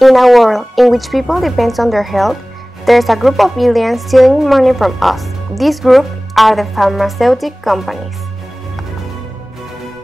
In a world in which people depend on their health, there's a group of billions stealing money from us. This group are the pharmaceutical companies.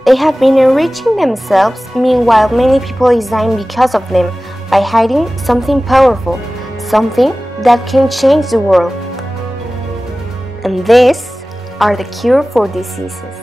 They have been enriching themselves, meanwhile many people is dying because of them, by hiding something powerful, something that can change the world. And these are the cure for diseases.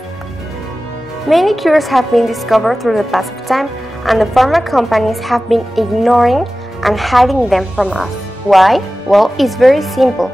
Many cures have been discovered through the pass of time and the pharma companies have been ignoring and hiding them from us. Why? Well, it's very simple.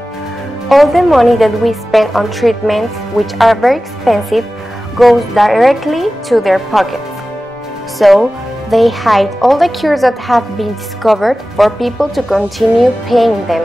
All the money that we spend on treatments, which are very expensive, goes directly to their pockets. So, they hide all the cures that have been discovered for people to continue paying them.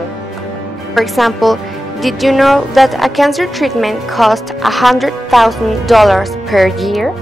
For example, did you know that a cancer treatment costs $100,000 per year?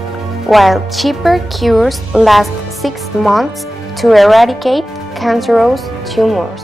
While cheaper cures last six months to eradicate cancerous tumors.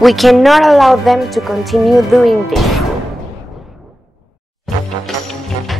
We cannot allow them to continue doing this.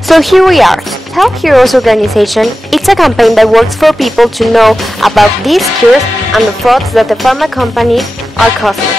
So here we are, Health Heroes Organization. It's a campaign that works for people to know about these cures and the frauds that the pharma companies are causing.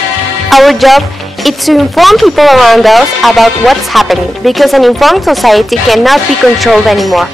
Our job is to inform people around us about what's happening because an informed society cannot be controlled anymore.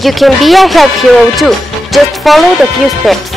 You can be a health hero too, just follow the few steps.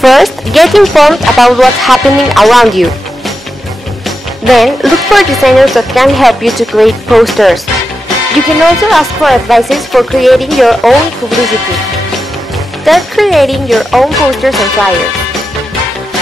First, get informed about what's happening around you. Then, look for designers that can help you to create posters. You can also ask for advices for creating your own publicity. Start creating your own posters and flyers.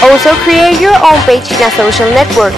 Also, create your own page in a social network.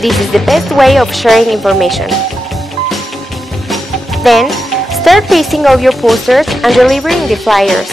This is the best way of sharing information. Then, start pasting all your posters and delivering the flyers.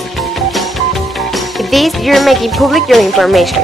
With this, you're making public your information.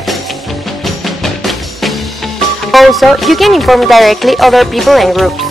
Also, you can inform directly other people and groups.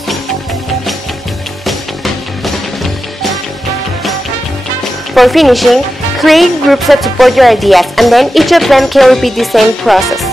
For finishing, create groups that support your ideas and then each of them can repeat the same process.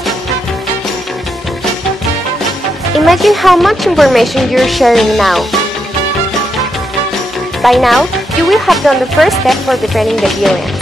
Imagine how much information you're sharing now. By now, you will have done the first step for defending the billions.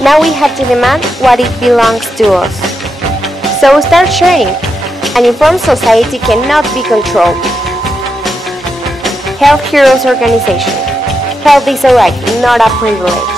Now we have to demand what it belongs to us. So start sharing an informed society cannot be controlled. Health Heroes Organization. Health is a right, not a privilege.